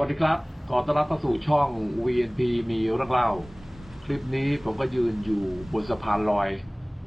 วัสดีครับ ขอต้อนรับเข้าสู่ช่อง VNP มีเรื่องเล่า คลิปนี้ผมก็ยืนอยู่บนสะพานลอย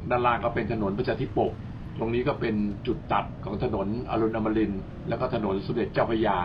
ด้านล่างก็เป็นถนนประชาธิปก ตรงนี้ก็เป็นจุดตัดของถนนอรุณอมริน แล้วก็ถนนสมเด็จเจ้าพระยา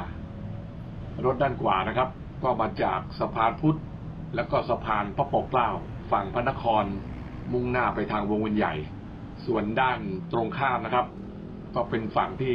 รถด้านขวานะครับ ก็มาจากสะพานพุทธ แล้วก็สะพานพระปกเกล้า ฝั่งพระนคร มุ่งหน้าไปทางวงเวียนใหญ่ ส่วนด้านตรงข้ามนะครับ ก็เป็นฝั่งที่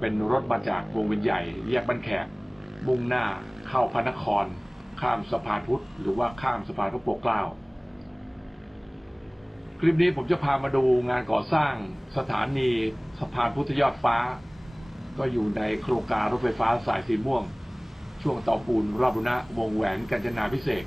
เป็นรถมาจากวงเวียนใหญ่แยกบ้านแขก มุ่งหน้าเข้าพระนคร ข้ามสะพานพุทธหรือว่าข้ามสะพานพระปกเกล้าคลิปนี้ผมจะพามาดูงานก่อสร้างสถานีสะพานพุทธยอดฟ้า ก็อยู่ในโครงการรถไฟฟ้าสายสีม่วง ช่วงเตาปูนราบุณะวงแหวนกาญจนาพิเศษ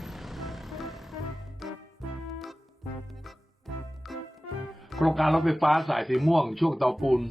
โครงการรถไฟฟ้าสายสีม่วง ช่วงเตาปูน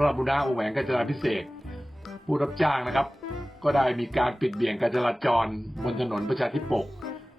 ราบุณะวงแหวนกาญจนาพิเศษ ผู้รับจ้างนะครับ ก็ได้มีการปิดเบี่ยงการจราจรบนถนนประชาธิปก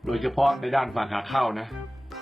โดยเฉพาะในด้านฝั่งขาเข้านะ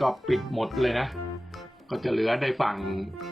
ก็ปิดหมดเลยนะ ก็จะเหลือในฝั่ง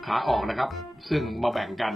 ขาออกนะครับ ซึ่งมาแบ่งกัน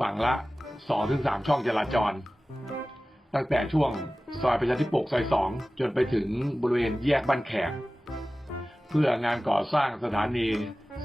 ฝั่งละ2-3 ช่องจราจร ตั้งแต่ช่วงซอยประชาธิปกซอย2จนไปถึงบริเวณแยกบ้านแขกเพื่องานก่อสร้างสถานี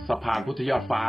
สะพานพุทธยอดฟ้า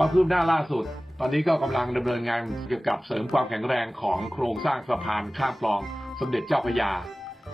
ความคืบหน้าล่าสุด ตอนนี้ก็กำลังดำเนินงานเกี่ยวกับเสริมความแข็งแรงของโครงสร้างสะพานข้ามคลองสมเด็จเจ้าพระยา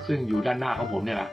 ซึ่งอยู่ด้านหน้าของผมเนี่ยแหละ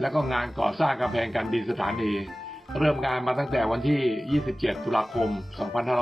แล้วก็งานก่อสร้างกำแพงกันดินสถานี เริ่มงานมาตั้งแต่วันที่ 27 ตุลาคม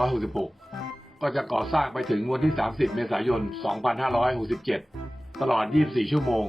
2566 ก็จะก่อสร้างไปถึงวันที่ 30 เมษายน 2567 ตลอด 24 ชั่วโมง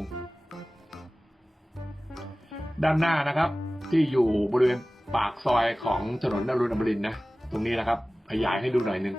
ด้านหน้านะครับที่อยู่บริเวณปากซอยของถนนอรุณอมรินนะ ตรงนี้นะครับ ขยายให้ดูหน่อยหนึ่ง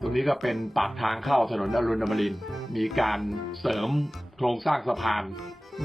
ตรงนี้ก็เป็นปากทางเข้าถนนอรุณอมรินมีการเสริมโครงสร้างสะพาน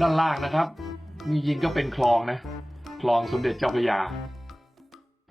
ด้านล่างนะครับมียิงก็เป็นคลองนะ คลองสมเด็จเจ้าพระยา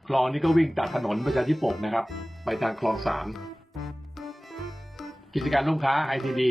คลองนี้ก็วิ่งตัดถนนประชาธิปกนะครับ ไปทางคลองสามกิจการลูกค้า ITD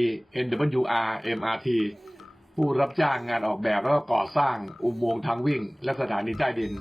NWR MRT ผู้รับจ้างงานออกแบบแล้วก็ก่อสร้างอุโมงค์ทางวิ่ง และสถานีใต้ดิน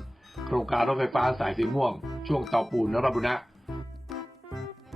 โครงการรถไฟฟ้าสายสีม่วง ช่วงเตาปูนนรบุรณะ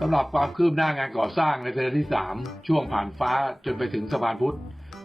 สำหรับความคืบหน้างานก่อสร้างในเดือที่ 3 ช่วงผ่านฟ้าจนไปถึงสะพานพุทธ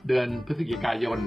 เดือนพฤศจิกายน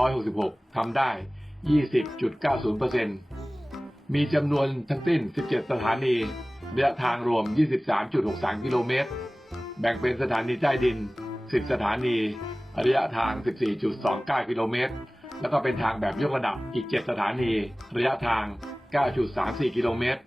2566 ทำได้ 20.90%มีจำนวนทั้งสิ้น 17 สถานี ระยะทางรวม 23.63 กิโลเมตร แบ่งเป็นสถานีใต้ดิน 10 สถานี ระยะทาง 14.29 กิโลเมตร แล้วก็เป็นทางแบบยกระดับอีก 7 สถานี ระยะทาง 9.34 กิโลเมตร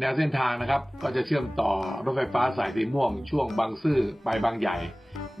แนวเส้นทางนะครับ ก็จะเชื่อมต่อรถไฟฟ้าสายสีม่วง ช่วงบางซื่อไปบางใหญ่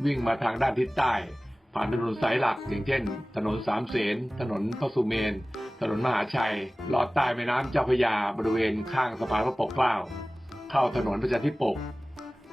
วิ่งมาทางด้านทิศใต้ ผ่านถนนสายหลัก อย่างเช่น ถนนสามเสน ถนนพระสุเมน ถนนมหาชัย ลอดใต้แม่น้ำเจ้าพระยาบริเวณข้างสะพานพระปกเกล้า เข้าถนนประชาธิปก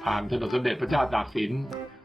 ผ่านถนนสมเด็จพระเจ้าตากสิน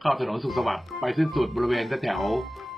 เข้าถนนสุขสวัสดิ์ไปสิ้นสุดบริเวณแถว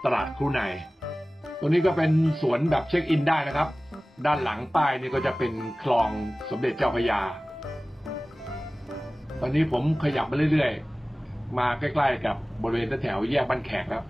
ตลาดครูใน ตรงนี้ก็เป็นสวนแบบเช็คอินได้นะครับ ด้านหลังป้ายนี่ก็จะเป็นคลองสมเด็จเจ้าพระยา ตอนนี้ผมขยับมาเรื่อยๆ มาใกล้ๆกับบริเวณแถวแยกบ้านแขกแล้ว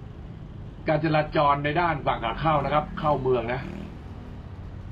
การจราจรในด้านฝั่งขาเข้านะครับ เข้าเมืองนะ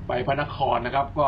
ไปพระนครนะครับ ก็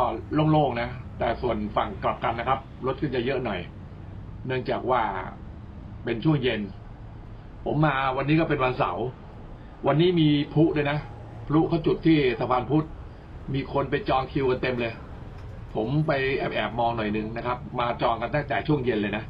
โล่งๆนะ แต่ส่วนฝั่งกลับกันนะครับ รถขึ้นจะเยอะหน่อย เนื่องจากว่าเป็นช่วงเย็น ผมมาวันนี้ก็เป็นวันเสาร์วันนี้มีพุด้วยนะ พลุเขาจุดที่สะพานพุทธมีคนไปจองคิวกันเต็มเลย ผมไปแอบแอบมองหน่อยนึงนะครับ มาจองกันตั้งแต่ช่วงเย็นเลยนะ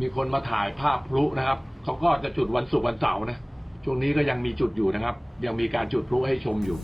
มีคนมาถ่ายภาพพลุนะครับเขาก็จะจุดวันศุกร์วันเสาร์นะช่วงนี้ก็ยังมีจุดอยู่นะครับ ยังมีการจุดพลุให้ชมอยู่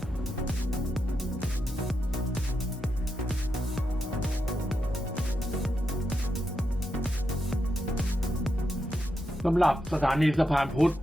สำหรับสถานีสะพานพุทธ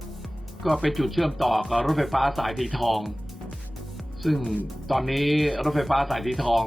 ก็เป็นจุดเชื่อมต่อกับรถไฟฟ้าสายสีทอง ซึ่งตอนนี้รถไฟฟ้าสายสีทอง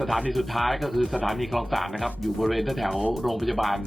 สถานีสุดท้ายก็คือสถานีคลองสานนะครับ อยู่บริเวณแถวโรงพยาบาล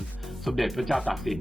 สมเด็จพระเจ้าตากสิน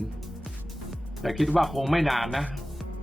แต่คิดว่าคงไม่นานนะ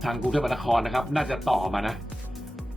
ทางกรุงเทพมหานครนะครับ น่าจะต่อมานะ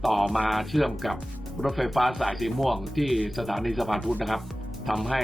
ต่อมาเชื่อมกับรถไฟฟ้าสายสีม่วงที่สถานีสะพานพุทธนะครับทำให้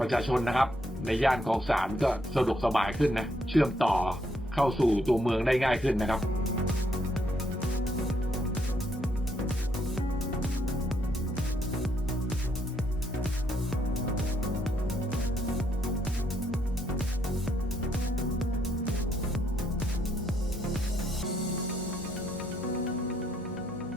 ประชาชนนะครับ ในย่านคลองสานก็สะดวกสบายขึ้นนะ เชื่อมต่อเข้าสู่ตัวเมืองได้ง่ายขึ้นนะครับ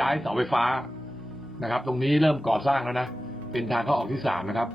ย้ายเสาไฟฟ้านะครับ ตรงนี้เริ่มก่อสร้างแล้วนะเป็นทางเข้าออกที่สามนะครับ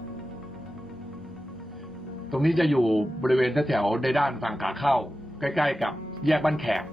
ตรงนี้จะอยู่บริเวณแถวในด้านฝั่งขาเข้า ใกล้ ๆ กับแยกบ้านแขก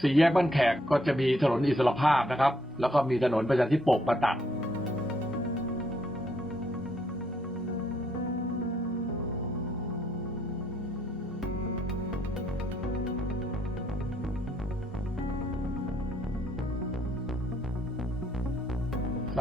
สี่แยกบ้านแขกก็จะมีถนนอิสรภาพนะครับ แล้วก็มีถนนประชาธิปกมาตัด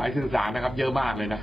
ายสื่อสารนะครับ เยอะมากเลยนะ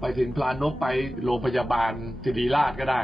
ไปถึงพลานนกไปโรงพยาบาลศิริราชก็ได้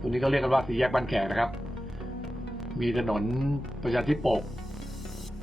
ตรงนี้ก็เรียกกันว่าสี่แยกบ้านแขกนะครับ มีถนนประชาธิปก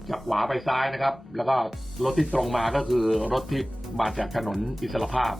จากขวาไปซ้ายนะครับ แล้วก็รถที่ตรงมาก็คือรถที่มาจากถนนอิสรภาพ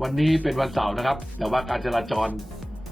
วันนี้เป็นวันเสาร์นะครับ แต่ว่าการจราจร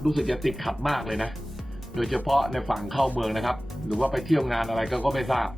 รู้สึกจะติดขัดมากเลยนะ โดยเฉพาะในฝั่งเข้าเมืองนะครับ หรือว่าไปเที่ยวงานอะไรก็ก็ไม่ทราบ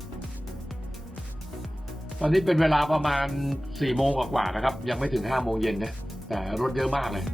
ตอนนี้เป็นเวลาประมาณ4ี่โมงกว่าๆนะครับ ยังไม่ถึง5้าโมงเย็นนะแต่รถเยอะมากเลย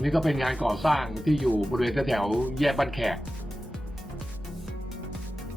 นนี้ก็เป็นงานก่อสร้างที่อยู่บริเวณแถวแยกบ้านแขก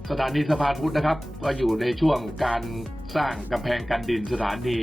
สถานีสะพานพุทธนะครับ ก็อยู่ในช่วงการสร้างกำแพงกันดินสถานี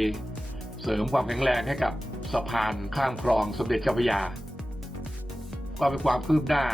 เสริมความแข็งแรงให้กับสะพานข้ามคลองสมเด็จเจ้าพระยา ก็เป็นความคืบหน้า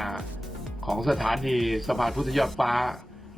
ของสถานีสะพานพุทธยอดฟ้า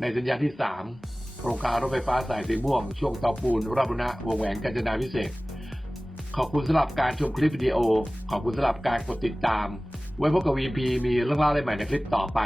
ในสัญญาที่ 3 โครงการรถไฟฟ้าสายสีม่วง ช่วงเตาปูนราบุรณะวงแหวนกาญจนาพิเศษ ขอบคุณสำหรับการชมคลิปวิดีโอ ขอบคุณสำหรับการกดติดตาม ไว้พบกับ VP มีเรื่องเล่าได้ใหม่ในคลิปต่อไป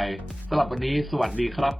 สำหรับวันนี้ สวัสดีครับ